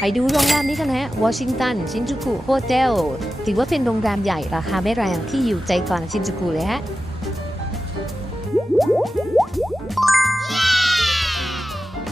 ไปดูโรงแรมนี้กันนะฮะวอชิงตันชินจูกุโฮเทลถือว่าเป็นโรงแรมใหญ่ราคาไม่แรงที่อยู่ใจกลางชินจูกุเลยฮะ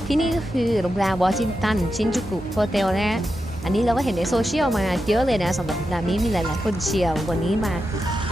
ที่นี่ก็คือโรงแรมวอชิงตันชินจูกุโฮเทลนะฮะ อันนี้เราก็เห็นในโซเชียลมาเยอะเลยนะสำหรับโรงแรมนี้มีหลายๆคนเชียร์วันนี้มา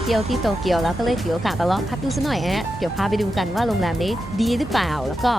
เที่ยวที่โตเกียวแล้วก็เลยถือโอกาสมาลองพักดูสักหน่อยฮะเดี๋ยวพาไปดูกันว่าโรงแรมนี้ดีหรือเปล่า แล้วก็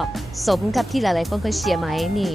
สมกับที่หลายๆคนเคยเชียร์ไหมนี่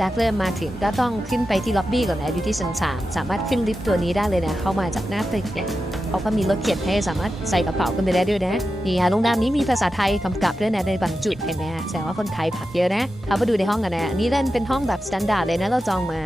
จากเริ่มมาถึงก็ต้องขึ้นไปที่ล็อบบี้ก่อนนะอยู่ที่ชั้นสามสามารถขึ้นลิฟต์ตัวนี้ได้เลยนะ เข้ามาจากหน้าตึกเนี่ยเขาก็มีรถเข็นให้สามารถใส่กระเป๋ากันไปได้ด้วยนะนี่ฮะโรงแรมนี้มีภาษาไทยกำกับด้วยนะในบางจุดเห็นไหมฮะแสดงว่าคนไทยพักเยอะนะเอามาดูในห้องกันนะอันนี้เล่นเป็นห้องแบบสแตนดาร์ดเลยนะเราจองมา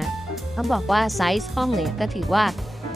เขาบอกว่าไซส์ห้องเนี่ยก็ถือว่า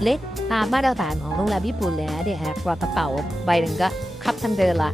เล็กตามมาตรฐานของโรงแรมญี่ปุ่นเลยนะเดี๋ยวฮะกระเป๋าใบหนึ่งก็ครับทั้งเดินละ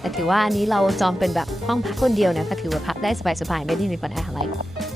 แต่ถือว่าอันนี้เราจองเป็นแบบห้องพักคนเดียวนะก็ถือว่าพักได้สบายๆไม่ได้มีปัญหาอะไร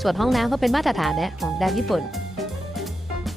ส่วนห้องน้ำก็เป็นมาตรฐานนะของแดนญี่ปุ่น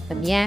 แบบนี้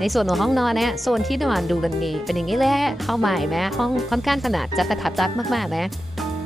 ในส่วนของห้องนอนนะโซนที่นอนดูกันนี่เป็นอย่างนี้เลยฮะเข้ามาเห็นไหมห้องค่อนข้างขนาดจะกระทับรัดมากๆนะ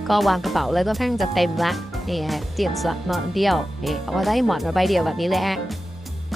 ก็วางกระเป๋าแล้วก็แพ่งจะเต็มละนี่ฮะเตียงสลับนอนเดียวนี่เอามาได้หมอนมาใบเดียวแบบนี้เลยฮะ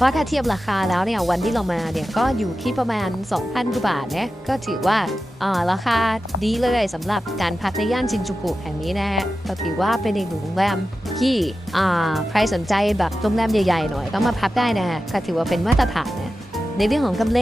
ก็ถ้าเทียบราคาแล้วเนี่ยวันที่เรามาเนี่ยก็อยู่ที่ประมาณ 2,000กว่าบาทนะก็ถือว่าอ่าราคาดีเลยสำหรับการพักในย่านชินจูกุแห่งนี้นะฮะก็ถือว่าเป็นอีกหนึ่งโรงแรมที่อ่าใครสนใจแบบโรงแรมใหญ่ๆหน่อยก็มาพักได้นะฮะก็ถือว่าเป็นมาตรฐานนะ ในเรื่องของกำเล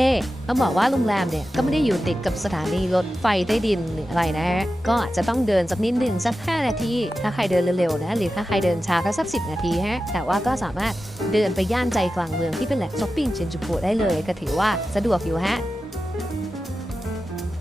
ต้องบอกว่าโรงแรมเนี่ยก็ไม่ได้อยู่ติดกับสถานีรถไฟใต้ดินหรืออะไรนะฮะก็อาจจะต้องเดินสักนิดหนึ่งสัก 5 นาที ถ้าใครเดินเร็วๆนะ หรือถ้าใครเดินช้าก็สักสินาทีฮะ แต่ว่าก็สามารถเดินไปย่านใจกลางเมืองที่เป็นแหล่งช้อปปิ้งเชนจูกุได้เลย ก็ถือว่าสะดวกอยู่ฮะ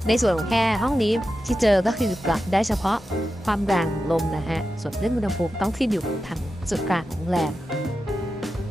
ในส่วนของแค่ห้องนี้ที่เจอก็คือปรับได้เฉพาะความแรงลมนะฮะ ส่วนเรื่องอุณหภูมิต้องขึ้นอยู่ทางจุดกลางของโรงแรม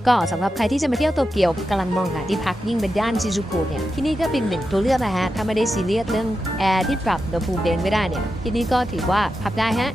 ก็สำหรับใครที่จะมาเที่ยวโตเกียวกำลังมองหาที่พักยิ่งเป็นย่านชิจูกุเนี่ยที่นี่ก็เป็นหนึ่งตัวเลือกนะฮะถ้าไม่ได้ซีเรียสเรื่องแอร์ที่ปรับอุณหภูมิเองไม่ได้เนี่ยที่นี่ก็ถือว่าพักได้ฮะ